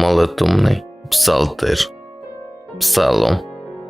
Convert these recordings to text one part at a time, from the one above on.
Молитумний псалтир. Псалом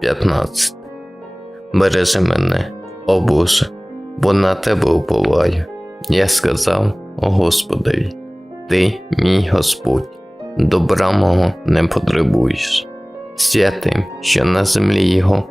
15. Бережи мене, о Боже, бо на тебе уповаю. Я сказав, о Господові, Ти, мій Господь, добра мого не потребуєш. Святим, що на землі Його,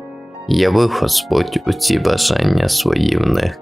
явив Господь у ці бажання свої в них,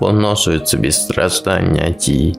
поношують собі страждання ті,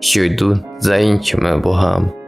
що йдуть за іншими богами.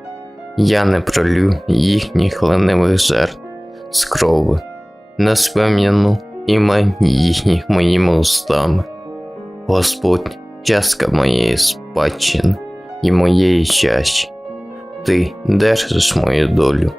Я не пролю їхніх ленивих жертв з крови, не спом'яну імен їхніх моїми устами. Господь, частка моєї спадщини і моєї чаші, ти держиш мою долю.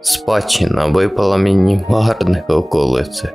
Спадщина випала мені в гарних околицях,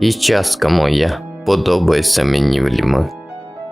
і частка моя подобається мені в ліми.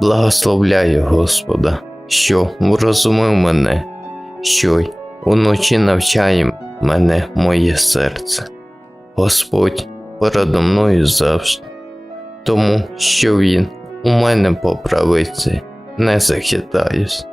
Благословляю Господа, що врозумив мене, що й уночі навчає мене моє серце. Господь передо мною завжди, тому що Він у мене по правиці не захитаюсь.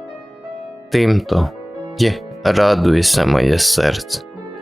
Тимто є радується моє серце,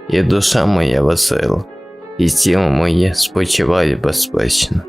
і душа моя весела, і тіло моє спочиває безпечно,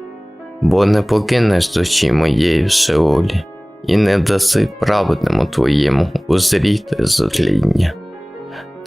бо не покинеш душі моєї в Шеолі, і не даси праведному твоєму узріти зотління.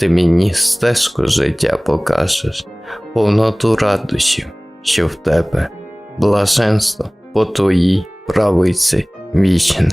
Ти мені стежку життя покажеш, повноту радощів, що в тебе, блаженство по твоїй правиці вічне.